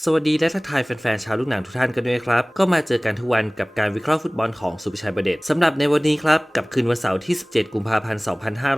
สวัสดีและทักทายแฟนๆชาวลูกหนังทุกท่านกันด้วยครับ ก็มาเจอกันทุกวันกับการวิเคราะห์ฟุตบอลของสุภชัยประเดชสำหรับในวันนี้ครับ กับคืนวันเสาร์ที่ 17 กุมภาพันธ์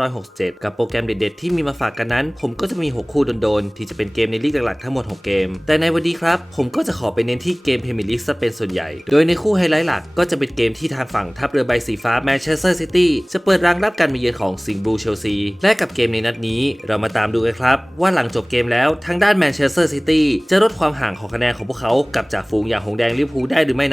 2567 กับโปรแกรมเด็ดๆ ที่มีมาฝากกันนั้น ผมก็จะมี 6 คู่โดนๆ ที่จะเป็นเกมในลีกหลักๆทั้งหมด 6 เกม แต่ในวันนี้ครับ ผมก็จะขอไปเน้นที่เกมพรมีลีกซะเป็นส่วนใหญ่ โดยในคู่ไฮไลท์หลักก็จะเป็นเกมที่ทางฝั่งทัพเรือใบสีฟ้าแมนเชสเตอร์ซิตี้จะเปิดรังรับการมาเยือนของสิงห์บลูเชลซีและกับเกมในนัดนี้ เรามาตามดูกันครับว่าหลังจบเกมแล้วทางด้านแมนเชสเตอร์ซิตี้จะลดความหางของคะแนนของพวกเขากับจ่าฝูงอย่างหงแดงลิเวอร์พูลได้หรือไม่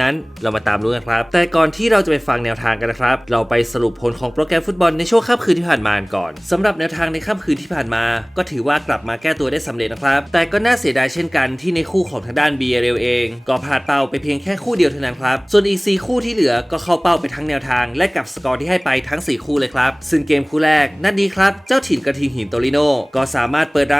นั้น เรามาตามรู้กันครับ แต่ก่อนที่เราจะไปฟังแนวทางกันนะครับ เราไปสรุปผลของโปรแกรมฟุตบอลในช่วงค่ำคืนที่ผ่านมาก่อนสำหรับแนวทางในค่ำคืนที่ผ่านมา ก็ถือว่ากลับมาแก้ตัวได้สำเร็จนะครับ แต่ก็น่าเสียดายเช่นกันที่ในคู่ของทางด้านบียเรลเอง ก็พลาดเป้าไปเพียงแค่คู่เดียวเท่านั้นครับส่วนอีก4คู่ที่เหลือก็เข้าเป้าไปทั้งแนวทาง และกับสกอร์ที่ให้ไปทั้ง 4 คู่เลยครับ ซึ่งเกมคู่แรกนัดนี้ครับเจ้าถิ่นกระทิงหินโตริโนก็สามารถเปิดรั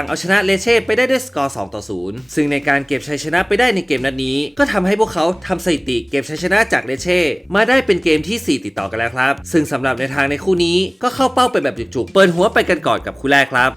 งเอาชนะเลเช่ไปได้ด้วยสกอร์2ต่อ0ซึ่งในการเก็บชัยชนะไปได้ในเกมนัดนี้ ก็ทำให้พวกเขาทำสถิติเก็บชัยชนะจากเลเช่มาได้เป็นเกมที่ 4 ติดต่อกันแล้วครับ ซึ่งสำหรับในทางในคู่นี้ก็เข้าเป้าไปแบบจุกๆ เปิดหัวไปกันก่อนกับคู่แรกครับ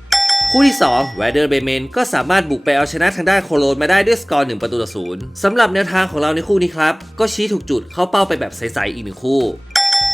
คู่ที่2 w วเดอร์เบเมนก็สามารถบุกไปเอาชนะทางด้านโคโลนมาได้ด้วยสกอร์1ประตูต่อศูนย์สำหรับแนวทางของเราในคู่นี้ครับ ก็ชี้ถูกจุดเข้าเป้าไปแบบใสๆอีกหนึ่งคู่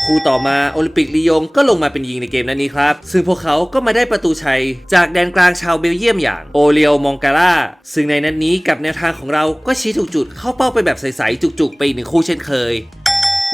คู่ต่อมาโอลิมปิกลียงก็ลงมาเป็นยิงในเกมนั้นนี้ครับ ซึ่งพวกเขาก็มาได้ประตูชัย จากแดนกลางชาวเบลเยียมอย่างโอเลียวมองการ่าซึ่งในนัดนนี้กับแนวทางของเราก็ชี้ถูกจุดเข้าเป้าไปแบบใสๆจุกๆ ไปอีกหนึ่งคู่เช่นเคย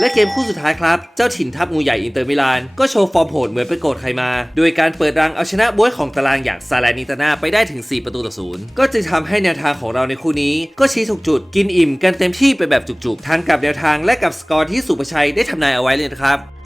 และเกมคู่สุดท้ายครับ เจ้าถิ่นทัพงูใหญ่อินเตอร์มิลาน ก็โชว์ฟอร์มโหดเหมือนไปโกรธใครมา โดยการเปิดรังเอาชนะบวยของตารางอย่างซาลานิตานาไปได้ถึง 4 ประตูต่อศูนย์ก็จึงทำให้แนวทางของเราในคู่นี้ ก็ชี้ถูกจุดกินอิ่มกันเต็มที่ไปแบบจุกๆทั้งกับแนวทางและกับสกอร์ที่สุประชัยได้ทำนายเอาไว้เลยนะครับ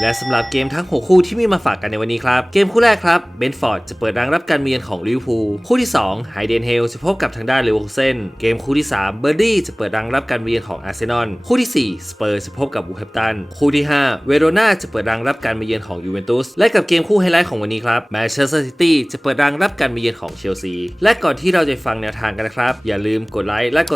และสำหรับเกมทั้ง 6 คู่ที่มีมาฝากกันในวันนี้ครับ เกมคู่แรกครับเบนฟอร์ดจะเปิดรังรับการเมียนของลิเวอร์พูลคู่ที่2ไฮเดนเฮลจะพบกับทางด้านเลเวอเซนเกมคู่ที่3เบอร์ดี้จะเปิดรังรับการเมียนของอาร์เซนอลคู่ที่4สเปอร์จะพบกับบูแฮมตันคู่ที่ 5 เวโรนาจะเปิดรังรับการมาเยือนของยูเวนตุสและกับเกมคู่ไฮไลท์ของวันนี้ครับแมนเชสเตอร์ซิตี้จะเปิดรังรับการมาเยือนของเชลซีและก่อนที่เราจะฟังแนวทางกันนะครับอย่าลืมกดไลค์และก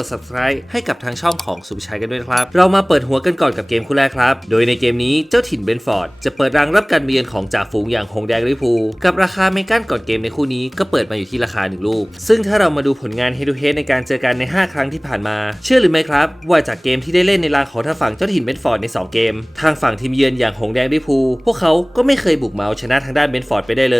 ด subscribe ให้กับทางช่องของสุภชัยกันด้วยครับเรามาเปิดหัวกันก่อนกับเกมคู่แรกครับโดยในเกมนี้เจ้าถิ่นเบนฟอร์ดจะเปิดรังรับการเยือนของจ่าฝูงอย่างหงแดงลิพูกับราคาเมกันก่อนเกมในคู่นี้ก็เปิดมาอยู่ที่ราคา1ลูก ซึ่งถ้าเรามาดูผลงาน head to head ในการเจอกันใน 5 ครั้งที่ผ่านมา เชื่อหรือไม่ครับ ว่าจากเกมที่ได้เล่นในรางของทางฝั่งเจ้าถิ่นเบนฟอร์ดใน 2 เกม ทางฝั่งทีมเยือนอย่างหงแดงลิพูพวกเขาก็ไม่เคยบุกมาเอาชนะทางด้านเบนฟอร์ดไปได้เล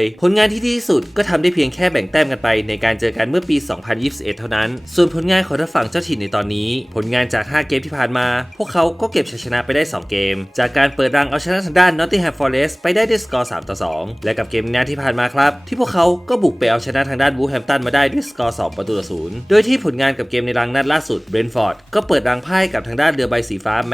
ย ผลงานที่ดีที่สุดก็ทำได้เพียงแค่แบ่งแต้มกันไปในการเจอกันเมื่อปี 2021 เท่านั้น ส่วนผลงานของทางฝั่งเจ้าถิ่นในตอนนี้ ผลงานจาก 5 เกมที่ผ่านมา พวกเขาก็เก็บชัยชนะไปได้ 2 เกม จากการเปิดรังเอาชนะางด้าน Nottingham Forest ไปได้ด้วยสกอร์ 3 ต่อ 2 และกับเกมหน้ที่ผ่านมาครับ ที่พวกเขาก็บุกไปเอาชนะทางด้านบูแฮมตันมาได้ด้วยสกอร์ 2 ประตูต่อศูนย์โดยที่ผลงานกับเกมในรังนัดล่าสุดเบรนฟอร์ดก็เปิดรังไพ่กับทางด้านเรือใบสีฟ้าแม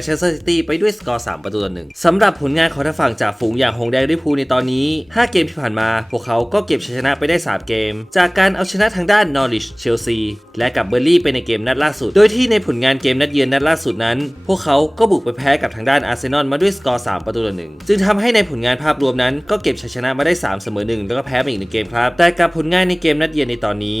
นเชสเตอร์ซิตี้ไปด้วยสกอร์ 3 ประตูต่อหนึ่งสำหรับผลงานของทางฝั่งจากฝูงอย่างหงแดงลิเวอร์พูลในตอนนี้ 5 เกมที่ผ่านมา พวกเขาก็เก็บชัยชนะไปได้ 3 เกม จากการเอาชนะทางด้านนอริชเชลซีและกับเบอร์ลี่ไปในเกมนัดล่าสุด โดยที่ในผลงานเกมนัดเยือนนัดล่าสุดนั้น พวกเขาก็บุกไปแพ้กับทางด้านอาร์เซนอลมาด้วยสกอร์ 3 ประตูต่อหนึ่งจึงทำให้ในผลงานภาพรวมนั้นก็เก็บชัยชนะมาได้ 3 เสมอหนึ่งแล้วก็แพ้ไปอีกหนึ่งเกมครับ แต่กับผลงานในเกมนัดเยือนในตอนนี้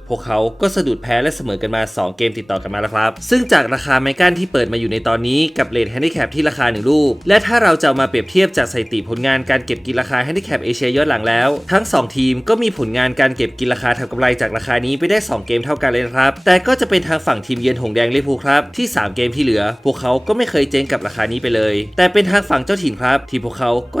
พวกเขาก็สะดุดแพ้และเสมอกันมา 2 เกมติดต่อกันมาแล้วครับ ซึ่งจากราคาไมกันที่เปิดมาอยู่ในตอนนี้กับเลทแฮนดิแคปที่ราคา1ลูกและถ้าเราจะามาเปรียบเทียบจากสถิติผลงานการเก็บกินราคาแฮนดิแคปเอเชียย้อนหลังแล้ว ทั้ง 2 ทีมก็มีผลงานการเก็บกินราคาทำกำไรจากราคานี้ไปได้ 2 เกมเท่ากันเลยครับ แต่ก็จะเป็นทางฝั่งทีมเยือนหงแดงลิเวอร์พูลครับที่ 3 เกมที่เหลือ พวกเขาก็ไม่เคยเจ๊งกับราคานี้ไปเลย แต่เป็นทางฝั่งเจ้าถิ่นครับที่พวกเขาก็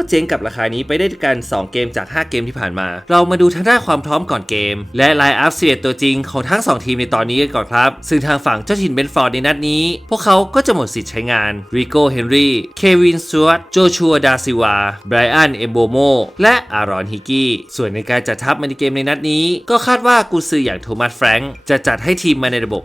เจ๊งกับราคานี้ไปได้กัน 2 เกมจาก 5 เกมที่ผ่านมา เรามาดูทางด้านความพร้อมก่อนเกม และไลน์อัพเสียตัวจริงของทั้ง 2 ทีมในตอนนี้กันก่อนครับ ซึ่งทางฝั่งเจ้าถิ่นเบนฟอร์ดในนัดนี้ พวกเขาก็จะหมดสิทธิ์ใช้งานริโก้เฮนรี่เควินสจวตโจชัวดาซิวาไบรอันเอมโบโมและอารอนฮิกกี้ส่วนในการจัดทัพมาในเกมในนัดนี้ ก็คาดว่ากุซืออย่างโทมัสแฟรงค์จะจัดให้ทีมมาในระบบ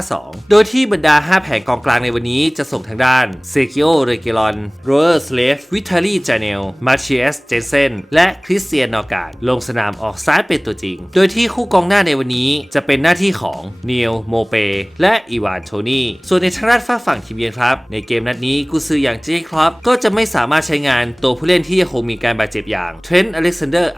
3-5-2 โดยที่บรรดา 5 แผงกองกลางในวันนี้จะส่งทางด้านเซกิโอเรเกลอนโรเออร์สเลฟวิิทาลีจาเนล มาเชียสเจนเซน และคริสเตียนนอการ์ดลงสนามออกซ้ายเป็นตัวจริง โดยที่คู่กองหน้าในวันนี้จะเป็นหน้าที่ของเนีลโมเป และอีวานโทนี่ ส่วนในทางด้านฝ้ากฝั่งทีมเยือนครับ ในเกมนัดนี้กุซืออย่างเจครอปก็จะไม่สามารถใช้งานตัวผู้เล่นที่ยังคงมีการบาดเจ็บอย่างเทรนต์อเล็กซานเดอร์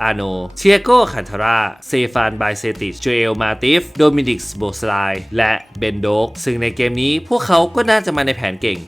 อาร์โนเชียโกคันทาราเซฟานไบเซติสโจเอลมาติฟ โดมินิกส์โบสไลและเบนโดกซึ่งในเกมนี้พวกเขาก็น่าจะมาในแผนเก่ง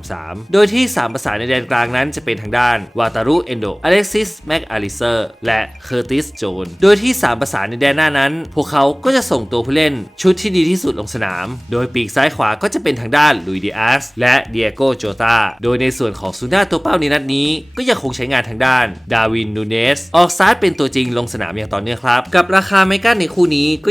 4-3-3 โดยที่3ภาษานในแดนกลางนั้นจะเป็นทางด้านวาตารุเอนโดอเล็กซิสแม็กอาริเซอร์และเคอร์ติสโจนโดยที่ 3 ประสานในแดนหน้านั้น พวกเขาก็จะส่งตัวผู้เล่นชุดที่ดีที่สุดลงสนาม โดยปีกซ้ายขวาก็จะเป็นทางด้านลุยดิอาสและเดียโกโจตาโดยในส่วนของซูน่าตัวเป้าในนัดนี้ ก็ยังคงใช้งานทางด้านดาวินนูเนสออกซ้ายเป็นตัวจริงลงสนามอย่างต่อเนื่องครับ กับราคาไม่กั้นในคู่นี้ก็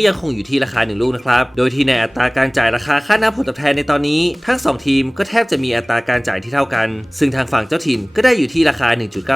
ยังคงอยู่ที่ราคาหนึ่งลูกนะครับ โดยที่ในอัตราการจ่ายราคาค่าหน้าผลตอบแทนในตอนนี้ ทั้ง 2 ทีมก็แทบจะมีอัตราการจ่ายที่เท่ากัน ซึ่งทางฝั่งเจ้าถิ่นก็ได้อยู่ที่ราคา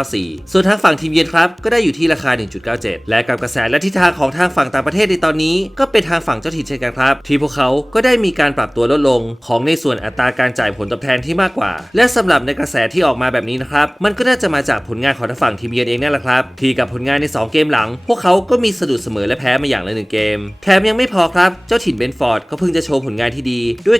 1.94 ส่วนทางฝั่งทีมเยือนครับก็ได้อยู่ที่ราคา 1.97 และกับกระแสและทิศทางของทางฝั่งต่างประเทศในตอนนี้ ก็เป็นทางฝั่งเจ้าถิ่นเช่นกันครับ ที่พวกเขาก็ได้มีการปรับตัวลดลงของในส่วนอัตราการจ่ายผลตอบแทนที่มากกว่า และสำหรับในกระแสที่ออกมาแบบนี้นะครับมันก็น่าจะมาจากผลงานของทางฝั่งทีมเยือนเองนั่นแหละครับที่กับผลงานใน 2 เกมหลัง พวกเขาก็มีสะดุดเสมอและแพ้มาอย่างละหนึ่งเกม แถมยังไม่พอครับเจ้าถิ่นเบนฟอร์ดก็เพิ่งจะโชว์ผลงานที่ดี ด้วย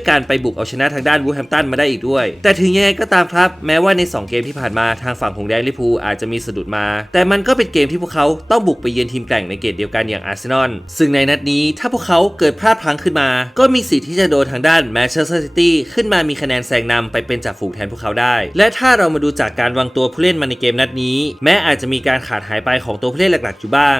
การไปบุกเอาชนะทางด้านวูแฮมตันมาได้อีกด้วย แต่ถึงยังไงก็ตามครับ แม้ว่าใน 2 เกมที่ผ่านมาทางฝั่งของแดนลิพูอาจจะมีสะดุดมา แต่มันก็เป็นเกมที่พวกเขาต้องบุกไปเยือนทีมแกร่งในเกตเดียวกันอย่างอาร์เซนอลซึ่งในนัดนี้ถ้าพวกเขาเกิดพลาดพลั้งขึ้นมา ก็มีสิทธิ์ที่จะโดนทางด้านแมนเชสเตอร์ซิตี้ขึ้นมามีคะแนนแซงนำไปเป็นจ่าฝูงแทนพวกเขาได้ และถ้าเรามาดูจากการวางตัวผู้เล่นมาในเกมนัดนี้ แม้อาจจะมีการขาดหายไปของตัวผู้เล่นหลักๆอยู่บ้าง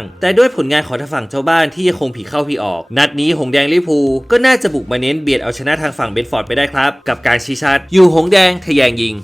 แต่ด้วยผลงานของทางฝั่งเจ้าบ้านที่ยังคงผีเข้าผีออก นัดนี้หงแดงลิพูก็น่าจะบุกมาเน้นเบียดเอาชนะทางฝั่งเบนฟอร์ดไปได้ครับ กับการชี้ชัด อยู่หงแดงทะแยงยิง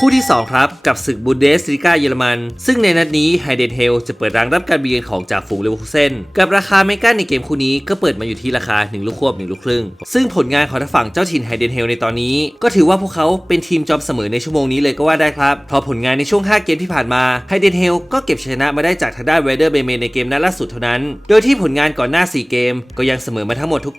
คู่ที่ 2 ครับ กับศึกบูนเดสลิก้าเยอรมัน ซึ่งในนัดนี้ไฮเดนเฮลจะเปิดรังรับการเบียนของจากฝูงเลเวอร์คูเซนกับราคาไม่กั้นในเกมคู่นี้ก็เปิดมาอยู่ที่ราคา 1 ลูกควบ 1 ลูกครึ่ง ซึ่งผลงานของทางฝั่งเจ้าถิ่นไฮเดนเฮลในตอนนี้ ก็ถือว่าพวกเขาเป็นทีมจอมเสมอในชั่วโมงนี้เลยก็ว่าได้ครับเพราะผลงานในช่วง 5 เกมที่ผ่านมาไฮเดนเฮลก็เก็บชนะมาได้จากทางด้านเวเดอร์เบเมในเกมนัดล่าสุดเท่านั้น โดยที่ผลงานก่อนหน้า 4 เกม ก็ยังเสมอมาทั้งหมดทุก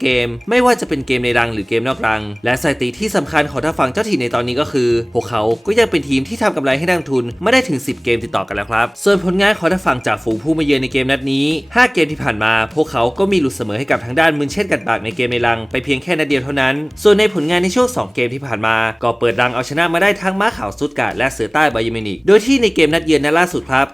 เกม ไม่ว่าจะเป็นเกมในรังหรือเกมนอกรัง และสถิติที่สำคัญของทางฝั่งเจ้าถิ่นในตอนนี้ก็คือ พวกเขาก็ยังเป็นทีมที่ทำกำไรให้นักลงทุนไม่ได้ถึง 10 เกมติดต่อกันแล้วครับ ส่วนผลงานของทางฝั่งจากฝูงผู้มาเยือนในเกมนัดนี้ 5 เกมที่ผ่านมา พวกเขาก็มีหลุดเสมอให้กับทางด้านมืนเช่นกันปากในเกมในรังไปเพียงแค่นัดเดียวเท่านั้น ส่วนในผลงานในช่วง 2 เกมที่ผ่านมา ก็เปิดรังเอาชนะมาได้ทั้งม้าขาวซุดการ์ดและเสือใต้บายอมินิกโดยที่ในเกมนัดเยือนนัดล่าสุดครับ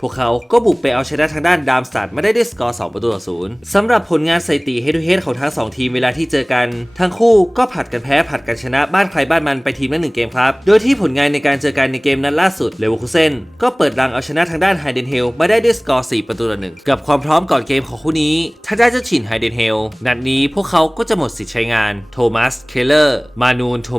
พวกเขาก็บุกไปเอาชนะทางด้านดามสตัดมาได้ด้วยสกอร์2ประตูต่อศูนย์สำหรับผลงานสถิติเฮดทูเฮดของทั้งสองทีมเวลาที่เจอกัน ทั้งคู่ก็ผัดกันแพ้ผัดกันชนะบ้านใครบ้านมันไปทีมละหนึ่งเกมครับ โดยที่ผลงานในการเจอกันในเกมนัดล่าสุดเลเวอร์คูเซนก็เปิดรังเอาชนะทางด้านไฮเดนเฮลมาได้ด้วยสกอร์ 4 ประตูต่อหนึ่งกับความพร้อมก่อนเกมของคู่นี้ทางด้านเจ้าถิ่นไฮเดนเฮลนัดนี้พวกเขาก็จะหมดสิทธิ์ใช้งานโทมัสเคเลอร์มานูนโท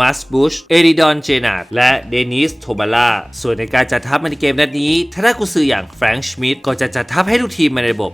มัสบุชเอริดอนเจนาร์ดและเดนิสโทบาล่าส่วนในการจัดทัพมาในเกมนัดนี้ทางด้านกุซืออย่างแฟรงค์ชมิดก็จะจัดทัพให้ทุกทีมมาในระบบ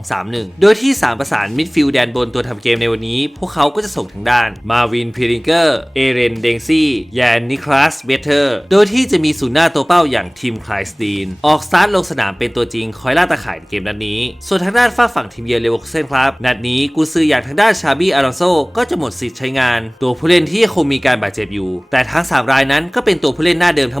4-2-3-1 โดยที่ 3 ประสานมิดฟิลด์แดนบนตัวทำเกมในวันนี้ พวกเขาก็จะส่งทางด้านมาวินพิริงเกอร์เอเรนเดงซี่แยนนิคลัสเบเทอร์โดยทที่จะมีศูนย์หน้าตัวเป้าอย่างทีมคลายสตีน ออกสตาร์ทลงสนามเป็นตัวจริงคอยล่าตาข่ายในเกมนัดนี้ ส่วนทางด้านฝ้าฝั่งทีมเยือนเลเวอร์เซนครับ นัดนี้กูซืออย่างทางด้านชาบี้อารอนโซก็จะหมดสิทธิ์ใช้งาน ตัวผู้เล่นที่ยังคงมีการบาดเจ็บอยู่ แต่ทั้ง 3 รายนั้นก็เป็นตัวผู้เล่นหน้าเดิมทั้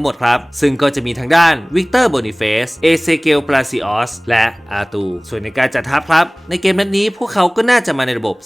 งหมดครับ ซึ่งก็จะมีทางด้านวิกเตอร์โบนิเฟสเอเซเกลปลาซิออสและอาตู ส่วนในการจัดทัพครับ ในเกมนัดนี้พวกเขาก็น่าจะมาในระบบ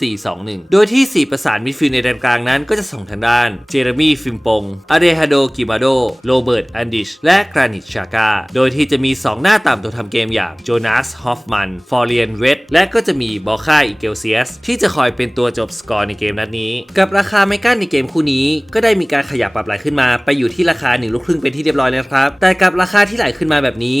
3-4-2-1 โดยที่ 4 ประสานมิดฟิลด์ในแดนกลางนั้นก็จะส่งทางด้านเจเรมีฟิมปงอเดฮาโดกิมาโดโรเบิร์ต อันดิช และกรานิชชากา โดยที่จะมี 2 หน้าตามตัวทำเกมอย่างโจนาส ฮอฟมัน ฟอร์เรียน เวตและก็จะมีบอค่าอิเกลเซียส ที่จะคอยเป็นตัวจบสกอร์ในเกมนัดนี้ กับราคาไมกั้นในเกมคู่นี้ ก็ได้มีการขยับปรับไหลขึ้นมาไปอยู่ที่ราคา1ลูกครึ่งเป็นที่เรียบร้อยแล้วครับ แต่กับราคาที่ไหลขึ้นมาแบบนี้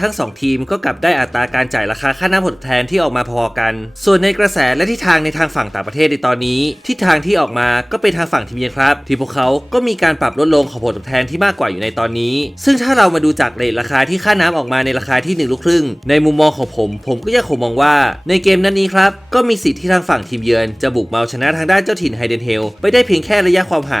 ทั้ง 2 ทีมก็กลับได้อัตราการจ่ายราคาค่าน้ำผลตอบแทนที่ออกมาพอกัน ส่วนในกระแสและทิศทางในทางฝั่งต่างประเทศในตอนนี้ทิศทางที่ออกมาก็เป็นทางฝั่งทีมเยือนครับ ที่พวกเขาก็มีการปรับลดลงของผลตอบแทนที่มากกว่าอยู่ในตอนนี้ ซึ่งถ้าเรามาดูจากเรทราคาที่ค่าน้ำออกมาในราคาที่1ลูกครึ่ง ในมุมมองของผม ผมก็ยังคงมองว่าในเกมนั้นนี้ครับ ก็มีสิทธิ์ที่ทางฝั่งทีมเยือนจะบุกมาเอาชนะทางด้านเจ้าถิ่นไฮเดนเฮลไปได้เพียงแค่ระยะความห่า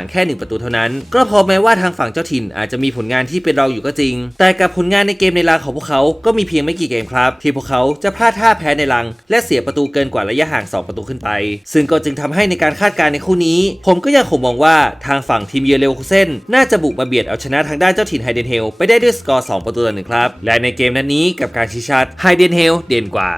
งแค่ 1 ประตูเท่านั้น ก็พอแม้ว่าทางฝั่งเจ้าถิ่นอาจจะมีผลงานที่เป็นเราอยู่ก็จริง แต่กับผลงานในเกมในรังของพวกเขาก็มีเพียงไม่กี่เกมครับ ที่พวกเขาจะพลาดท่าแพ้ในรัง และเสียประตูเกินกว่าระยะห่าง 2 ประตูขึ้นไป ซึ่งก็จึงทำให้ในการคาดการณ์ในคู่นี้ ผมก็ยังคงมองว่าทางฝั่งทีมเยือนเลวคูเซนน่าจะบุกมาเบียดเอาชนะทางด้านเจ้าถิ่นไฮเดนเฮลไปได้ด้วยสกอร์ 2 ประตูต่อหนึ่งครับ และในเกมนั้นนี้กับการชี้ชัดไฮเดนเฮลเด่นกว่า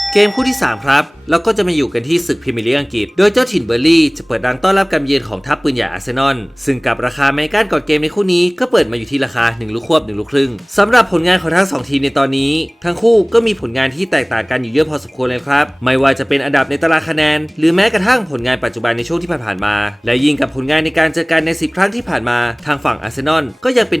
เกมคู่ที่ 3 ครับ แล้วก็จะมาอยู่กันที่ศึกพรีเมียร์ลีกอังกฤษ โดยเจ้าถิ่นเบอร์ลี่จะเปิดรังต้อนรับการเยือนของทัพปืนใหญ่อาร์เซนอล ซึ่งกับราคาแมกันก่อนเกมในคู่นี้ก็เปิดมาอยู่ที่ราคา 1 ลูกควบ 1 ลูกครึ่งสำหรับผลงานของทั้ง 2 ทีมในตอนนี้ ทั้งคู่ก็มีผลงานที่แตกต่างกันอยู่เยอะพอสมควรเลยครับ ไม่ว่าจะเป็นอันดับในตารางคะแนน หรือแม้กระทั่งผลงานปัจจุบันในช่วงที่ผ่านๆมา และยิ่งกับผลงานในการเจอกันใน 10 ครั้งที่ผ่านมาทางฝั่งอาร์เซนอลก็ยังเป็น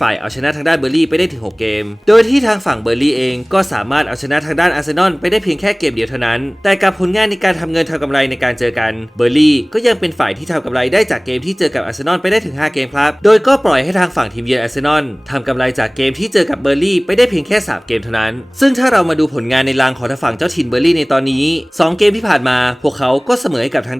ฝ่ายเอาชนะทางด้านเบอร์ลี่ไปได้ถึง 6 เกม โดยที่ทางฝั่งเบอร์ลี่เองก็สามารถเอาชนะทางด้านอาร์เซนอลไปได้เพียงแค่เกมเดียวเท่านั้น แต่กับผลงานในการทำเงินทำกำไรในการเจอกัน เบอร์ลี่ก็ยังเป็นฝ่ายที่ทำกำไรได้จากเกมที่เจอกับอาร์เซนอลไปได้ถึง 5 เกมครับ โดยก็ปล่อยให้ทางฝั่งทีมเยือนอาร์เซนอลทำกำไรจากเกมที่เจอกับเบอร์ลี่ไปได้เพียงแค่ 3 เกมเท่านั้น ซึ่งถ้าเรามาดูผลงานในรางของทางฝั่งเจ้าถิ่นเบอร์ลี่ในตอนนี้ 2 เกมที่ผ่านมา พวกเขาก็เสมอกับทาง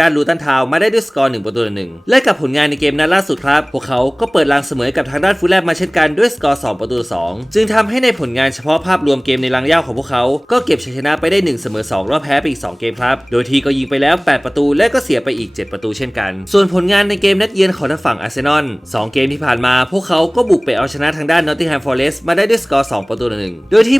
ด้านลูตันทาวมาได้ด้วยสกอร์1ประตูต่อหนึ่งและกับผลงานในเกมนัดล่าสุดครับ พวกเขาก็เปิดรางเสมอกับทางด้านฟูลแลมมาเช่นกันด้วยสกอร์2ประตูต่อสองจึงทำให้ในผลงานเฉพาะภาพรวมเกมในรางย่าวของพวกเขาก็เก็บชัยชนะไปได้1เสมออ 2 แล้วแพ้ไปอีก 2 เกมครับ โดยที่ก็ยิงไปแล้ว 8 ประตูและก็เสียไปอีก 7 ประตูเช่นกัน ส่วนผลงานในเกมนัดเยือนของทางฝั่งอาร์เซนอล2เกมที่ผ่านมา พวกเขาก็บุกไปเอาชนะทางด้านนอตติงแฮมฟอร์เรสต์มาได้ด้วยสกอร์ 2 ประตูต่อหนึ่งโดยที่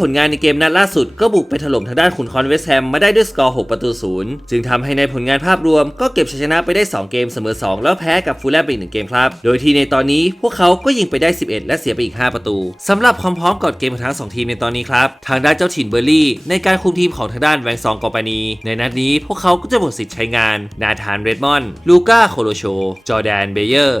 ผลงานในเกมนัดล่าสุดก็บุกไปถล่มทางด้านขุนคอนเวสแฮมมาได้ด้วยสกอร์6ประตูศูนย์จึงทำให้ในผลงานภาพรวมก็เก็บชัยชนะไปได้ 2 เกมเสมอ 2 แล้วแพ้กับฟูลแลมไปอีกหนึ่งเกมครับ โดยที่ในตอนนี้พวกเขาก็ยิงไปได้ 11 และเสียไปอีก 5 ประตูสำหรับความพร้อมก่อนเกมของทั้ง 2 ทีมในตอนนี้ครับ ทางด้านเจ้าถิ่นเบอร์ลี่ในการคุมทีมของทางด้านแวงซองกอปานีในนัดนี้พวกเขาก็จะหมดสิทธิ์ใช้งาน นาธานเรดมอนด์ลูก้าโคโลโช จอร์แดนเบเยอร์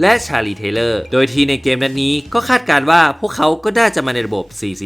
และชาลีเทเลอร์ โดยที่ในเกมนัดนี้ก็คาดการณ์ว่าพวกเขาก็น่าจะมาในระบบ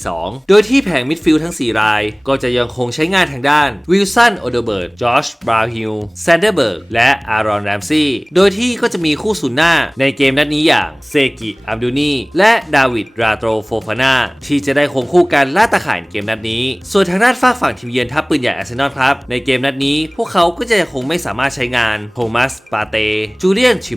4-4-2 โดยที่แผงมิดฟิลด์ทั้ง 4 ราย ก็จะยังคงใช้งานทางด้านวิลสันโอเดเบิร์ตจอชบราฮิลแซนเดอร์เบิร์กและอารอนแรมซี่โดยที่ก็จะมีคู่ศูนย์หน้าในเกมนัดนี้อย่างเซกิอัมดูนีและดาวิดราโตรโฟฟาน่าที่จะได้คงคู่กันล่าตาข่ายเกมนัดนี้ ส่วนทางด้านฝากฝั่งทีมเยือนทัพปืนใหญ่อาร์เซนอลครับ ในเกมนัดนี้พวกเขาก็จะคงไม่สามารถใช้งานโทมัสปาเตจูเลียนชิ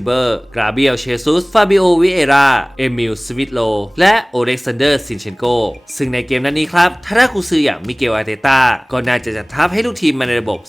เบอร์กราเบียลเชซุสฟาบิโอวิเอราเอมิลสวิตโลและโอเล็กซานเดอร์ซินเชนโกซึ่งในเกมนัดนี้ครับทางด้านกุซืออย่างมิเกลอาร์เตต้าก็น่าจะจัดทัพให้ลูกทีมมาในระบบ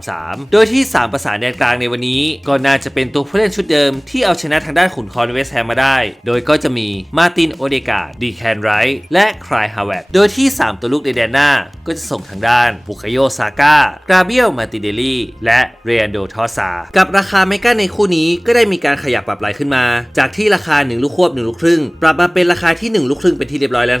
4-3-3 โดยที่ 3 ประสานแดนกลางในวันนี้ ก็น่าจะเป็นตัวผู้เล่นชุดเดิมที่เอาชนะทางด้านขุนคอนเวสแฮมมาได้ โดยก็จะมีมาตินโอเดกาดีแคนไรท์และคลายฮาวเวตโดยที่ 3 ตัวลูกในแดนหน้าก็จะส่งทางด้านบุคโยซาก้ากราเบียล มาติเดลีและเรอันโดทอซา กับราคาเมกาในคู่นี้ก็ได้มีการขยับปรับไหลขึ้นมา จากที่ราคา 1 ลูกควบ 1 ลูกครึ่ง ปรับมาเป็นราคาที่ 1 ลูกครึ่งเป็นที่เรียบร้อยแล้ว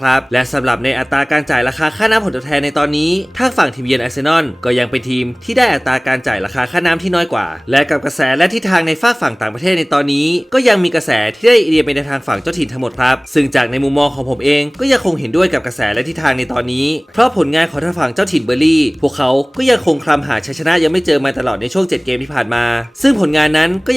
ครับ และสำหรับในอัตราการจ่ายราคาค่าน้ำผลตอบแทนในตอนนี้ทางฝั่งทีมเยือนอาร์เซนอลก็ยังเป็นทีมที่ได้อัตราการจ่ายราคาค่าน้ำที่น้อยกว่า และกับกระแสและทิศทางในฝากฝั่งต่างประเทศในตอนนี้ ก็ยังมีกระแสที่ได้เอียงไปในทางฝั่งเจ้าถิ่นทั้งหมดครับซึ่งจากในมุมมองของผมเองก็ยังคงเห็นด้วยกับกระแสและทิศทางในตอนนี้ เพราะผลงานของทางฝั่งเจ้าถิ่นเบอร์ลี่พวกเขาก็ยังคงคลำหาชัยชนะยังไม่เจอมาตลอดในช่วง 7 เกมที่ผ่านมา ซึ่งผลงานนั้นก็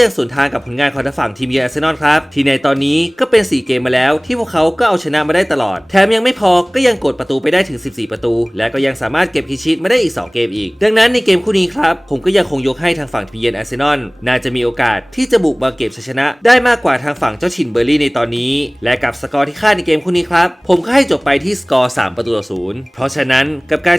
ยังสวนทางกับผลงานของทางฝั่งทีมเยือนอาร์เซนอลครับที่ในตอนนี้ก็เป็น 4 เกมมาแล้วที่พวกเขาก็เอาชนะมาได้ตลอด แถมยังไม่พอก็ยังกดประตูไปได้ถึง 14 ประตู และก็ยังสามารถเก็บพิชิตมาได้อีก 2 เกมอีก ดังนั้นในเกมคู่นี้ครับผมก็ยังคงยกให้ทางฝั่งทีมเยือนอาร์เซนอลน่าจะมีโอกาสที่จะบุกมาเก็บชัยชนะ ได้มากกว่าทางฝั่งเจ้าถิ่นเบอร์ลี่ในตอนนี้ และกับสกอร์ที่คาดในเกมคู่นี้ครับผมก็ให้จบไปที่สกอร์ 3 ประตูต่อศูนย์เพราะฉะนั้นกับการ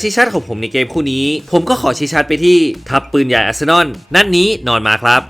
ชี้ชัดของผมในเกมคู่นี้ ผมก็ขอชี้ชัดไปที่ทัพปืนใหญ่อาร์เซนอลนัดนี้นอนมาครับ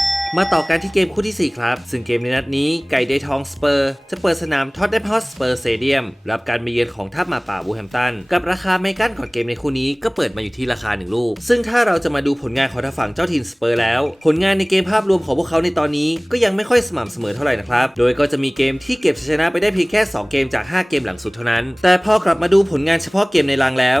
มาต่อกันที่เกมคู่ที่ 4 ครับ ซึ่งเกมในนัดนี้ไก่เดทองสเปอร์ จะเปิดสนามท็อตเดมฮอสสเปอร์สเตเดียม รับการมาเยือนของทัพหมาป่าบูแฮมตัน กับราคาไม่กั้นก่อนเกมในคู่นี้ก็เปิดมาอยู่ที่ราคา 1 ลูก ซึ่งถ้าเราจะมาดูผลงานของทางฝั่งเจ้าถิ่นสเปอร์แล้ว ผลงานในเกมภาพรวมของพวกเขาในตอนนี้ก็ยังไม่ค่อยสม่ำเสมอเท่าไหร่นะครับ โดยก็จะมีเกมที่เก็บชัยชนะไปได้เพียงแค่ 2 เกมจาก 5 เกมหลังสุดเท่านั้น แต่พอกลับมาดูผลงานเฉพาะเกมในรังแล้ว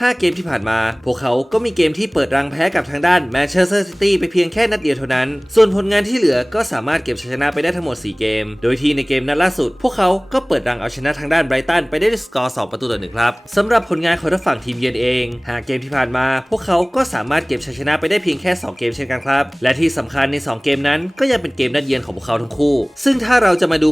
5 เกมที่ผ่านมา พวกเขาก็มีเกมที่เปิดรังแพ้กับทางด้านแมนเชสเตอร์ซิตี้ไปเพียงแค่นัดเดียวเท่านั้น ส่วนผลงานที่เหลือก็สามารถเก็บชัยชนะไปได้ทั้งหมด 4 เกม โดยที่ในเกมนัดล่าสุด พวกเขาก็เปิดรังเอาชนะทางด้านไบรตันไปได้ด้วยสกอร์ 2 ประตูต่อหนึ่งครับสำหรับผลงานของทางฝั่งทีมเยือนเอง หากเกมที่ผ่านมา พวกเขาก็สามารถเก็บชัยชนะไปได้เพียงแค่ 2 เกมเช่นกันครับ และที่สำคัญใน 2 เกมนั้นก็ยังเป็นเกมนัดเยือนของพวกเขาทั้งคู่ ซึ่งถ้าเราจะมาดู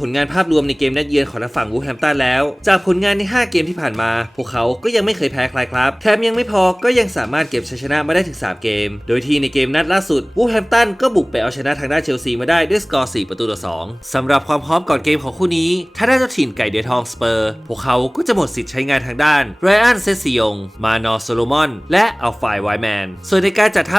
ผลงานภาพรวมในเกมนัดเยือนของทางฝั่งวูแฮมตันแล้ว จากผลงานใน 5 เกมที่ผ่านมา พวกเขาก็ยังไม่เคยแพ้ใครครับแถมยังไม่พอก็ยังสามารถเก็บชัยชนะมาได้ถึง 3 เกม โดยที่ในเกมนัดล่าสุดวูแฮมตันก็บุกไปเอาชนะทางางด้านเชลซีมาได้ด้วยสกอร์ 4 ประตูต่อ 2 สำหรับความพร้อมก่อนเกมของคู่นี้ ถ้าได้เจ้าถิ่นไก่เดือทองสเปอร์ พวกเขาก็จะหมดสิทธิ์ใช้งานทางด้านไรอันเซซิยง มานอโซโลมอน และอัลฟายไวแมน ส่วนในการจัดทั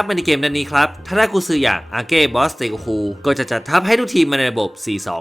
พในเกมนั้นนี้ครับ ถ้าได้กูซืออย่างอาเก้บอสเตโกคูก็จะจัดทัพให้ทุกทีมมาในระบบ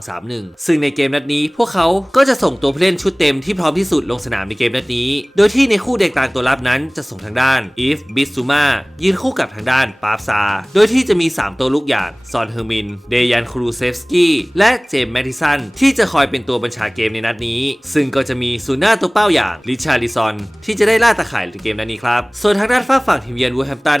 4-2-3-1 ซึ่งในเกมนัดนี้ พวกเขาก็จะส่งตัวผู้เล่นชุดเต็มที่พร้อมที่สุดลงสนามในเกมนัดนี้ โดยที่ในคู่เด็กต่างตัวรับนั้นจะส่งทางด้านอีฟบิสซูมายืนคู่กับทางด้านปาบซา โดยที่จะมี 3 ตัวลูกอย่างซอนเฮอร์มิน เดยันครูเซฟสกี้ และเจมส์แมดิสัน ที่จะคอยเป็นตัวบัญชาเกมในนัดนี้ ซึ่งก็จะมีซูน่าตัวเป้าอย่างริชาริซอน ที่จะได้ล่าตะข่ายในเกมนัดนี้ครับ ส่วนทางด้านฝ้าฝั่งทีมเยือนวูแฮมป์ตัน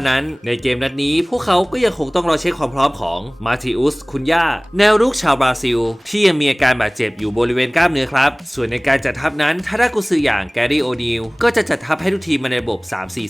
นั้น ในเกมนัดนี้ พวกเขาก็ยังคงต้องรอเช็คความพร้อมของมาติอุสคุนย่าแนวรุกชาวบราซิล ที่ยังมีอาการบาดเจ็บอยู่บริเวณกล้ามเนื้อครับ ส่วนในการจัดทัพนั้นถ้าได้กุซืออย่างแกรี่โอนิลก็จะจัดทัพให้ทุกทีมมาในระบบ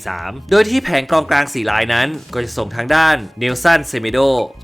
3-4-3 โดยที่แผงกองกลางสี่ลายนั้น ก็จะส่งทางด้านเนลสันเซเมโด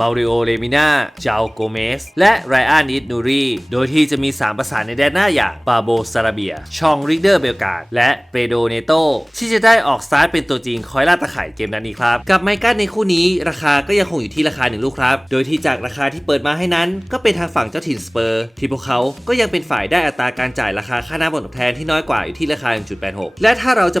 มาริโอเลมิน่าจาโกเมส และไรอันอิดนูรีโดยที่จะมี 3 ประสานในแดนหน้าอย่างปาโบซาราเบีย ชองริเดอร์เบลกาดและเปโดเนโตที่จะได้ออกสตาร์ทเป็นตัวจริงคอยล่าตะข่ายเกมนั้นนี้ครับ กับไมกันในคู่นี้ราคาก็ยังคงอยู่ที่ราคาหนึ่งลูกครับ โดยที่จากราคาที่เปิดมาให้นั้น ก็เป็นทางฝั่งเจ้าถิ่นสเปอร์ ที่พวกเขาก็ยังเป็นฝ่ายได้อัตราการจ่ายราคาค่าน้ำผลตอบแทนที่น้อยกว่าอยู่ที่ราคา 1.86 และถ้าเราจะ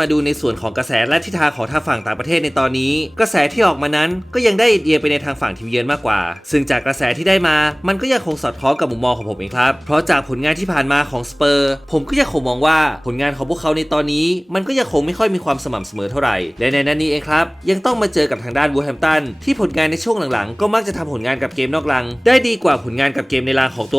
มาดูในส่วนของกระแสและทิศทางของทางฝั่งต่างประเทศในตอนนี้ กระแสที่ออกมานั้นก็ยังได้เอียงไปในทางฝั่งทีมเยือนมากกว่าซึ่งจากกระแสที่ได้มา มันก็ยังคงสอดคล้องกับมุมมองของผมเองครับ เพราะจากผลงานที่ผ่านมาของสเปอร์ผมก็ยังคงมองว่าผลงานของพวกเขาในตอนนี้ มันก็ยังคงไม่ค่อยมีความสม่ำเสมอเท่าไหร่ และในนั้นนี้เองครับ ยังต้องมาเจอกับทางด้านวูแฮมตันที่ผลงานในช่วงหลังๆ ก็มักจะทำผลงานกับเกมนอกรัง ได้ดีกว่าผลงานกับเกมในรางของตั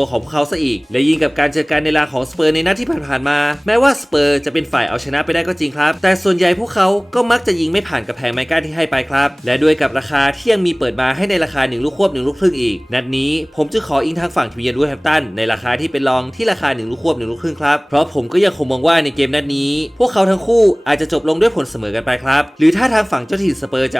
วของพวกเขาซะอีก และยิ่งกับการเจอกันในรางของสเปอร์ในนัดที่ผ่านๆมา แม้ว่าสเปอร์จะเป็นฝ่ายเอาชนะไปได้ก็จริงครับ แต่ส่วนใหญ่พวกเขาก็มักจะยิงไม่ผ่านกับแพงไมก้าที่ให้ไปครับ และด้วยกับราคาที่ยังมีเปิดมาให้ในราคา1ลูกควบ1 ลูกครึ่งอีก นัดนี้ผมจะขออิงทางฝั่งทีมเยือนวูแฮมตันในราคาที่เป็นรองที่ราคา 1 ลูกควบ1ลูกครึ่งครับเพราะผมก็ยังคงมองว่าในเกมนัดนี้ พวกเขาทั้งคู่อาจจะจบลงด้วยผลเสมอกันไปครับ หรือถ้าทางฝั่งเจ้าถิ่นสเปอร์จะ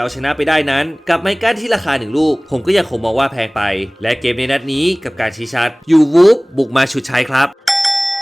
เอาชนะไปได้นั้น กับไมก้าที่ราคา 1 ลูก ผมก็ยังคงมองว่าแพงไป และเกมในนัดนี้กับการชี้ชัดยูวูฟบุกมาฉุดชัยครับ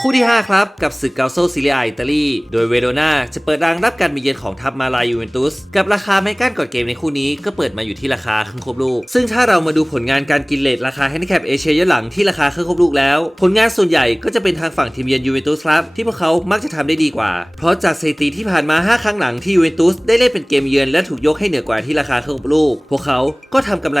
คู่ที่ 5 ครับ กับศึกเกาโซซิเลียอิตาลี โดยเวโรนาจะเปิดรังรับการมาเยือนของทัพมาลายูเวนตุส กับราคาไม่กั้นก่อนเกมในคู่นี้ก็เปิดมาอยู่ที่ราคาครึ่งครบลูก ซึ่งถ้าเรามาดูผลงานการกินเลทราคาแฮนดิแคปเอเชียย้อนหลังที่ราคาครึ่งครบลูกแล้ว ผลงานส่วนใหญ่ก็จะเป็นทางฝั่งทีมเยือนยูเวนตุสครับ ที่พวกเขามักจะทำได้ดีกว่า เพราะจากสถิติที่ผ่านมา 5 ครั้งหลังที่ยูเวนตุสได้เล่นเป็นเกมเยือนและถูกยกให้เหนือกว่าที่ราคาครึ่งครบลูก พวกเขาก็ทำกำไร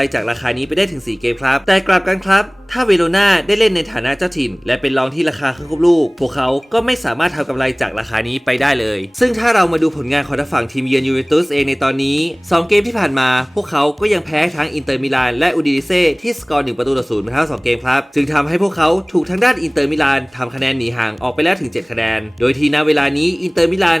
จากราคานี้ไปได้ถึง 4 เกมครับ แต่กลับกันครับ ถ้าเวโรนาได้เล่นในฐานะเจ้าถิ่น และเป็นรองที่ราคาครึ่งครบลูกพวกเขาก็ไม่สามารถทำกำไรจากราคานี้ไปได้เลย ซึ่งถ้าเรามาดูผลงานของทางฝั่งทีมเยือนยูเวนตุสเองในตอนนี้ 2 เกมที่ผ่านมา พวกเขาก็ยังแพ้ทั้งอินเตอร์มิลานและอูดิเซ่ที่สกอร์1ประตูต่อศูนย์มาทั้งสองเกมครับจึงทำให้พวกเขาถูกทางด้านอินเตอร์มิลานทำคะแนนหนีห่างออกไปแล้วถึง 7 คะแนน โดยที่ณเวลานี้อินเตอร์มิลาน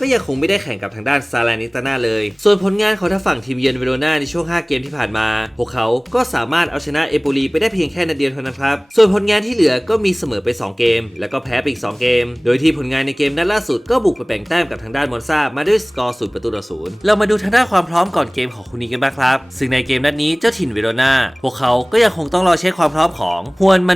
ก็ยังคงไม่ได้แข่งกับทางด้านซาลานิตาน่าเลย ส่วนผลงานของทางฝั่งทีมเยือนเวโรนาในช่วง 5 เกมที่ผ่านมา พวกเขาก็สามารถเอาชนะเอโปลีไปได้เพียงแค่นัดเดียวเท่านั้นครับส่วนผลงานที่เหลือก็มีเสมอไป 2 เกม แล้วก็แพ้ไปอีก 2 เกม โดยที่ผลงานในเกมนัดล่าสุดก็บุกไปแบ่งแต้มกับทางด้านมอนซามาด้วยสกอร์ศูนย์ประตูต่อศูนย์เรามาดูทางด้านความพร้อมก่อนเกมของคู่นี้กันบ้างครับ ซึ่งในเกมนัดนี้เจ้าถิ่นเวโรนาพวกเขาก็ยังคงต้องรอเช็คความพร้อมของฮวนมา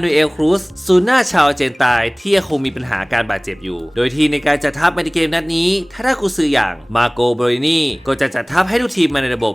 นูเอลครูสซูน่าชาวเจนตายที่ยังคงมีปัญหาการบาดเจ็บอยู่ โดยที่ในการจัดทัพในเกมนัดนี้ถ้าได้กูซืออย่างมาโกโบรินีก็จะจัดทัพให้ทุกทีมมาในระบบ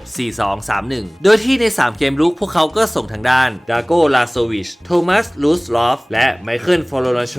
4-2-3-1 โดยที่ใน 3 เกมลุกพวกเขาก็ส่งทางด้านดาโกลาโซวิช โทมัสลูสลอฟ และไมเคิลฟอโลนาโช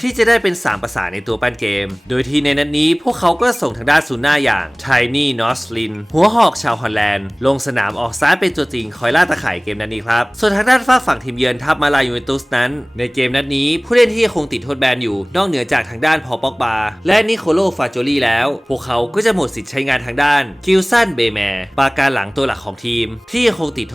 ที่จะได้เป็น3ประสาในตัวปั้นเกม โดยที่ในนัดนี้พวกเขาก็ส่งทางด้านซูน่าอย่างไทนี่นอสลินหัวหอกชาวฮอลแลนด์ ลงสนามออกซ้ายเป็นตัวจริงคอยล่าตะข่ายเกมนัดนี้ครับ ส่วนทางด้านฝ้าฝั่งทีมเยือนทัพมาลายูเวนตุสนั้น ในเกมนัดนี้ผู้เล่นที่ยังคงติดโทษแบนอยู่ นอกเหนือจากทางด้านพอปอกบา และนิโคโลฟาโจลี่แล้ว พวกเขาก็จะหมดสิทธิ์ใช้งานทางด้านกิลซันเบแมร์ปาการหลังตัวหลักของทีม ที่ยังคงติดโท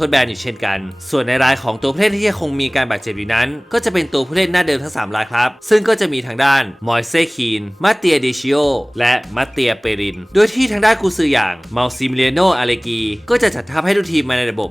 ษแบนอยู่เช่นกัน ส่วนในรายของตัวผู้เล่นที่ยังคงมีการบาดเจ็บอยู่นั้น ก็จะเป็นตัวผู้เล่นหน้าเดิมทั้ง 3 รายครับ ซึ่งก็จะมีทางด้านมอยเซคีน มาเตียเดชิโอ และมาเตียเปริน โดยที่ทางด้านกูซืออย่างมัลซิมิเลโนอาเลกีก็จะจัดทัพให้ทุกทีมมาในระบบ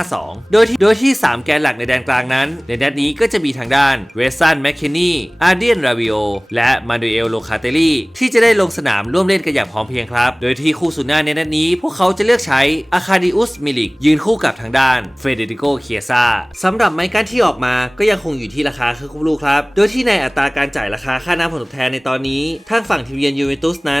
3-5-2 โดยที่โดยที่ 3 แกนหลักในแดนกลางนั้น ในนัดนี้ก็จะมีทางด้านเวสันแมคเคนนีอาร์เดียนราวิโอและมาดูเอลโลคาเตลีที่จะได้ลงสนามร่วมเล่นกันอย่างพร้อมเพรียงครับ โดยที่คู่สุดหน้าในนัดนี้ พวกเขาจะเลือกใช้อาคาดิอุสมิลิก ยืนคู่กับทางด้านเฟเดริโกเคียซาสำหรับไม้กั้นที่ออกมาก็ยังคงอยู่ที่ราคาครึ่งลูกครับ โดยที่ในอัตราการจ่ายราคาค่าน้ำผลตอบแทนในตอนนี้ทางฝั่งทีมเยือนยูเวนตุสนั้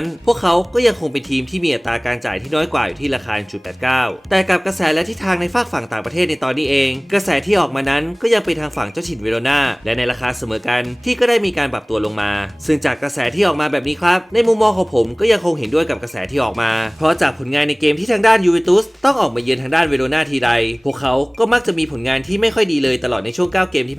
น พวกเขาก็ยังคงเป็นทีมที่มีอัตราการจ่ายที่น้อยกว่าอยู่ที่ราคา 1.89 แต่กับกระแสและทิศทางในฝากฝั่งต่างประเทศในตอนนี้เอง กระแสที่ออกมานั้นก็ยังเป็นทางฝั่งเจ้าถิ่นเวโรนาและในราคาเสมอกันที่ก็ได้มีการปรับตัวลงมา ซึ่งจากกระแสที่ออกมาแบบนี้ครับ ในมุมมองของผมก็ยังคงเห็นด้วยกับกระแสที่ออกมา เพราะจากผลงานในเกมที่ทางด้านยูเวนตุสต้องออกมาเยือนทางด้านเวโรนาทีใด พวกเขาก็มักจะมีผลงานที่ไม่ค่อยดีเลยตลอดในช่วง 9 เกมที่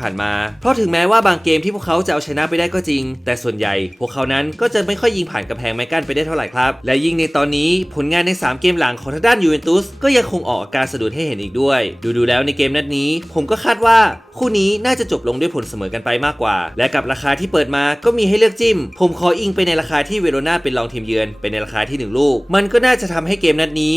ผ่านมา เพราะถึงแม้ว่าบางเกมที่พวกเขาจะเอาชนะไปได้ก็จริง แต่ส่วนใหญ่ พวกเขานั้นก็จะไม่ค่อยยิงผ่านกำแพงไม้กั้นไปได้เท่าไหร่ครับ และยิ่งในตอนนี้ผลงานใน 3 เกมหลังของทางด้านยูเวนตุสก็ยังคงออกอาการสะดุดให้เห็นอีกด้วย ดูดูแล้วในเกมนัดนี้ ผมก็คาดว่าคู่นี้น่าจะจบลงด้วยผลเสมอกันไปมากกว่า และกับราคาที่เปิดมาก็มีให้เลือกจิ้ม ผมขออิงไปในราคาที่เวโรนาเป็นรองทีมเยือนเป็นในราคาที่ 1 ลูก มันก็น่าจะทำให้เกมนัดนี้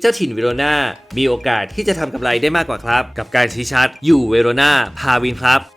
เจ้าถิ่นเวโรนามีโอกาสที่จะทำกำไรได้มากกว่าครับ กับการชี้ชัดอยู่เวโรนาพาวินครับ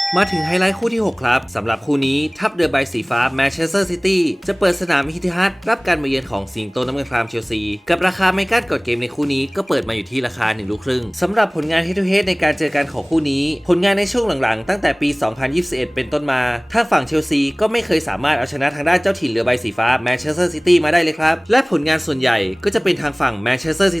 มาถึงไฮไลท์คู่ที่ 6 ครับสำหรับคู่นี้ทัพเรือใบสีฟ้าแมนเชสเตอร์ซิตี้จะเปิดสนามฮิติฮัตรับการมาเยือนของสิงโตน้ำเงินครามเชลซี กับราคาไม่กั้นกดเกมในคู่นี้ก็เปิดมาอยู่ที่ราคา1ลูกครึ่งสำหรับผลงานเฮทูเฮดในการเจอกันของคู่นี้ ผลงานในช่วงหลังๆ ตั้งแต่ปี 2021 เป็นต้นมาทางฝั่งเชลซีก็ไม่เคยสามารถเอาชนะทางด้านเจ้าถิ่นเรือใบสีฟ้าแมนเชสเตอร์ซิตี้มาได้เลยครับและผลงานส่วนใหญ่ก็จะเป็นทางฝั่งแมนเชสเตอร์ซิ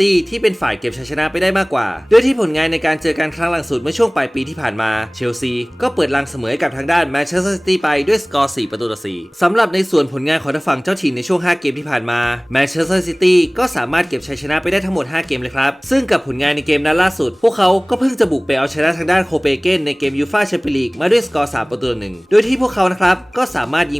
ตี้ที่เป็นฝ่ายเก็บชัยชนะไปได้มากกว่าโดยที่ผลงานในการเจอกันครั้งหลังสุดเมื่อช่วงปลายปีที่ผ่านมาเชลซีก็เปิดลังเสมอให้กับทางด้านแมนเชสเตอร์ซิตี้ไปด้วยสกอร์ 4 ประตูต่อ 4 สำหรับในส่วนผลงานของทางฝั่งเจ้าถิ่นในช่วง 5 เกมที่ผ่านมาแมนเชสเตอร์ซิตี้ก็สามารถเก็บชัยชนะไปได้ทั้งหมด 5 เกมเลยครับ ซึ่งกับผลงานในเกมนัดล่าสุด พวกเขาก็เพิ่งจะบุกไปเอาชนะทางด้านโคเปเกนในเกมยูฟ่าแชมเปี้ยนลีกมาด้วยสกอร์ 3 ประตูต่อหนึ่งโดยที่พวกเขานะครับก็สามารถยิ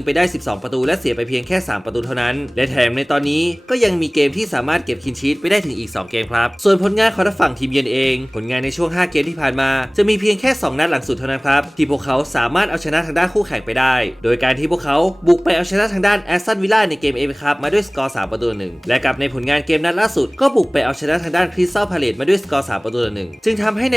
งไปได้ 12 ประตู และเสียไปเพียงแค่ 3 ประตูเท่านั้น และแถมในตอนนี้ก็ยังมีเกมที่สามารถเก็บคินชีตไปได้ถึงอีก 2 เกมครับ ส่วนผลงานของทางฝั่งทีมเยือนเอง ผลงานในช่วง 5 เกมที่ผ่านมา จะมีเพียงแค่ 2 นัดหลังสุดเท่านั้นครับที่พวกเขาสามารถเอาชนะทางด้านคู่แข่งไปได้ โดยการที่พวกเขาบุกไปเอาชนะทางด้านแอสตันวิลล่าในเกมเอฟครับมาด้วยสกอร์ 3 ประตูหนึ่งและกับในผลงานเกมนัดล่าสุดก็บุกไปเอาชนะทางด้านคริสตัลพาเลตมาด้วยสกอร์ 3 ประตูต่อหนึ่งจึงทำให้ใน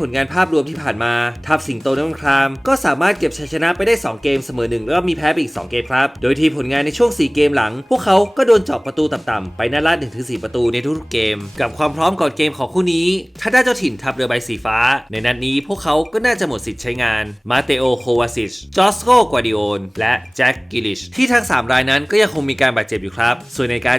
ผลงานภาพรวมที่ผ่านมาทัพสิงโตน้ำครามก็สามารถเก็บชัยชนะไปได้ 2 เกมเสมอหนึ่งแล้วก็มีแพ้ไปอีก 2 เกมครับ โดยที่ผลงานในช่วง 4 เกมหลัง พวกเขาก็โดนเจาะประตูต่ำๆไปนัดละ1-4 ประตูในทุกๆเกม กับความพร้อมก่อนเกมของคู่นี้ถ้าได้เจ้าถิ่นทัพเรือใบสีฟ้า ในนัดนี้พวกเขาก็น่าจะหมดสิทธิ์ใช้งาน มาเตโอโควาซิชจอสโกกวาดิโอนและแจ็คกิลิชที่ทั้ง 3 รายนั้นก็ยังคงมีการบาดเจ็บอยู่ครับ ส่วนในการ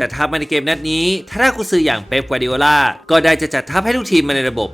จัดทัพมาในเกมนัดนี้ถ้าได้กุซืออย่างเป๊ปกวาดิโอลาก็ได้จะจัดทัพให้ทุกทีมมาในระบบ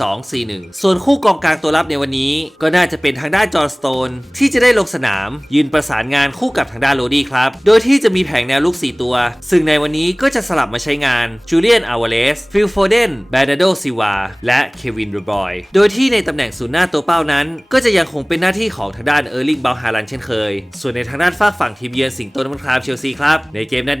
3-2-4-1 ส่วนคู่กองกลางตัวรับในวันนี้ ก็น่าจะเป็นทางด้านจอร์สโตน ที่จะได้ลงสนาม ยืนประสานงานคู่กับทางด้านโรดี้ครับ โดยที่จะมีแผงแนวลูก4 ตัว ซึ่งในวันนี้ก็จะสลับมาใช้งานจูเลียนอาวาเลสฟิลโฟเดนแบรนาโดซิวาและเควินรูบอยโดยที่ในตำแหน่งศูนย์หน้าตัวเป้านั้น ก็จะยังคงเป็นหน้าที่ของทางด้านเออร์ลิงเบลฮารันเช่นเคย ส่วนในทางด้านฝากฝั่งทีมเยือนสิงโตน้ำครามเชลซีครับ ในเกมนัด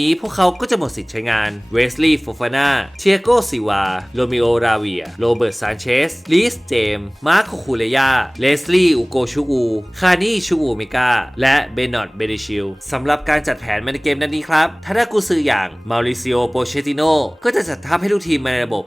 นี้พวกเขาก็จะหมดสิทธิ์ใช้งานเวสลีย์โฟฟาน่าเทียโกซิวาโรมิโอราเวียโรเบิร์ตซานเชสลิสเจมมาร์คคูเลยาเลสลีย์อุโกชูอูคานี่ชูอูเมกาและเบนอตเบเดชิลสำหรับการจัดแผนมาในเกมนัดนี้ครับถ้าได้กูซืออย่างมาริซิโอโปเชติโนก็จะจัดทัพให้ทุกทีมมาในระบบ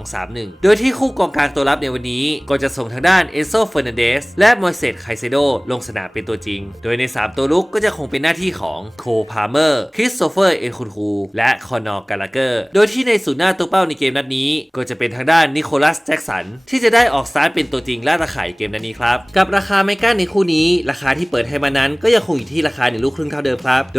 4-2-3-1 โดยที่คู่กองกลางตัวรับในวันนี้ก็จะส่งทางด้านเอโซเฟอร์นันเดสและมอยเซตไคเซโดลงสนามเป็นตัวจริง โดยใน 3 ตัวลุกก็จะคงเป็นหน้าที่ของโคพาเมอร์คริสโตเฟอร์เอ็นคุนคูและคอนอร์กาลาเกอร์ โดยที่ในศูนย์หน้าตัวเป้าในเกมนัดนี้ ก็จะเป็นทางด้านนิโคลัสแจ็กสันที่จะได้ออกสตาร์ทเป็นตัวจริงล่าตะข่ายเกมนัดนี้ครับ กับราคาไมก้าในคู่นี้ ราคาที่เปิดให้มานั้นก็ยังคงอยู่ที่ราคาหนึ่งลูกครึ่งเท่าเดิมครับ โด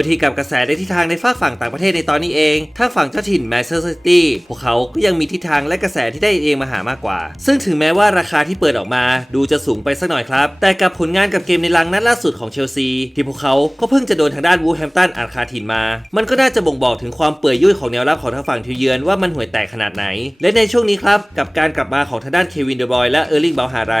ยที่กับกระแสในทิศทางในฝากฝั่งต่างประเทศในตอนนี้เองถ้าฝั่งเจ้าถิ่นแมนเชสเตอร์ซิตี้พวกเขาก็ยังมีทิศทางและกระแสที่ได้เองมาหามากกว่า ซึ่งถึงแม้ว่าราคาที่เปิดออกมา ดูจะสูงไปสักหน่อยครับแต่กับผลงานกับเกมในลังนัดล่าสุดของเชลซี ที่พวกเขาก็เพิ่งจะโดนทางด้านวูแฮมตันอัดคาถินมา มันก็น่าจะบ่งบอกถึงความเปื่อยยุ่ยของแนวรับของทางฝั่งทีเยือนว่ามันห่วยแตกขนาดไหน และในช่วงนี้ครับกับการกลับมาของทางด้านเควินเดอบอยและเออร์ลิงเบลฮารั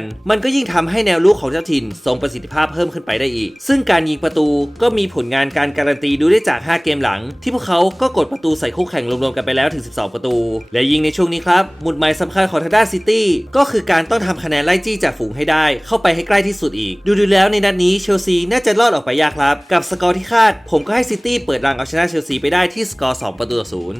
น มันก็ยิ่งทำให้แนวลุกของเจ้าถิ่นทรงประสิทธิภาพเพิ่มขึ้นไปได้อีก ซึ่งการยิงประตูก็มีผลงานการการันตีดูได้จาก 5 เกมหลัง ที่พวกเขาก็กดประตูใส่คู่แข่งรวมๆกันไปแล้วถึง 12 ประตู และยิงในช่วงนี้ครับหมุดหมายสำคัญของทางด้านซิตี้ก็คือการต้องทำคะแนนไล่จี้จากฝูงให้ได้ เข้าไปให้ใกล้ที่สุดอีก ดูดูแล้วในนัดนี้เชลซีน่าจะรอดออกไปยากครับ กับสกอร์ที่คาด ผมก็ให้ซิตี้เปิดรังเอาชนะเชลซีไปได้ที่สกอร์ 2 ประตูต่อศูนย์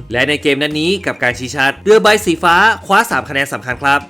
และในเกมนัดนี้กับการชี้ชัด เรือใบสีฟ้าคว้า 3 คะแนนสำคัญครับ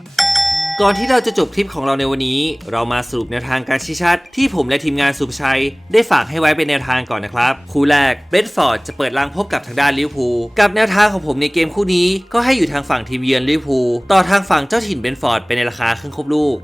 ก่อนที่เราจะจบคลิปของเราในวันนี้ เรามาสรุปแนวทางการชี้ชัด ที่ผมและทีมงานสุภชัย ได้ฝากให้ไว้เป็นแนวทางก่อนนะครับ คู่แรกเบรนท์ฟอร์ดจะเปิดรังพบกับทางด้านลิเวอร์พูลกับแนวทางของผมในเกมคู่นี้ ก็ให้อยู่ทางฝั่งทีมเยือนลิเวอร์พูลต่อทางฝั่งเจ้าถิ่นเบนท์ฟอร์ดเป็นในราคาครึ่งครบลูก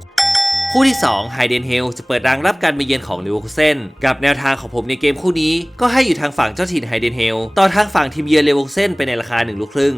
คู่ที่2ไฮเดนเฮลจะเปิดรังรับการมาเยือนของลิเวอร์คูเซนกับแนวทางของผมในเกมคู่นี้ ก็ให้อยู่ทางฝั่งเจ้าถิ่นไฮเดนเฮลต่อทางฝั่งทีมเยือนเลเวอร์คูเซนไปในราคา1ลูกครึ่ง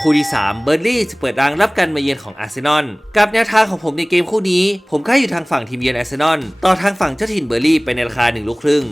คู่ที่ 3 เบอร์ลี่จะเปิดรังรับการมาเยือนของอาร์เซนอลกับแนวทางของผมในเกมคู่นี้ ผมก็ให้อยู่ทางฝั่งทีมเยือนอาร์เซนอลต่อทางฝั่งเจ้าถิ่นเบอร์ลี่ไปในราคา1ลูกครึ่ง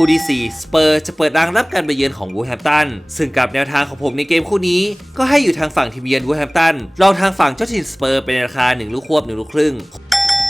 คู่ที่ 4 สเปอร์จะเปิดรังรับการไปเยือนของวูแฮมตัน ซึ่งกับแนวทางของผมในเกมคู่นี้ ก็ให้อยู่ทางฝั่งทีมเยือนวูแฮมตันรองทางฝั่งเจ้าถิ่นสเปอร์เป็นราคา1ลูกควบ1ลูกครึ่ง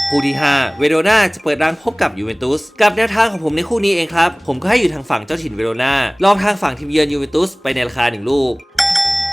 คู่ที่ 5 เวโรนาจะเปิดรังพบกับยูเวนตุสกับแนวทางของผมในคู่นี้เองครับ ผมก็ให้อยู่ทางฝั่งเจ้าถิ่นเวโรนารองทางฝั่งทีมเยือนยูเวนตุสไปในราคา 1 ลูก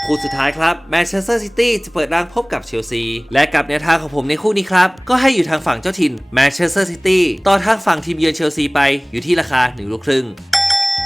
คู่สุดท้ายครับแมนเชสเตอร์ซิตี้จะเปิดร่างพบกับเชลซี และกับแนวทางของผมในคู่นี้ครับ ก็ให้อยู่ทางฝั่งเจ้าถิ่นแมนเชสเตอร์ซิตี้ต่อทางฝั่งทีมเยือนเชลซีไปอยู่ที่ราคา1ลูกครึ่ง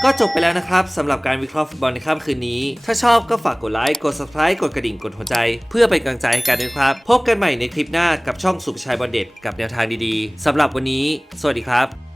ก็จบไปแล้วนะครับสำหรับการวิเคราะห์ฟุตบอลในค่ำคืนนี้ ถ้าชอบก็ฝากกดไลค์กด subscribe กดกระดิ่งกดหัวใจ เพื่อเป็นกำลังใจให้กันด้วยครับ พบกันใหม่ในคลิปหน้ากับช่องสุภชัยบอลเด็ดกับแนวทางดีๆสำหรับวันนี้ สวัสดีครับ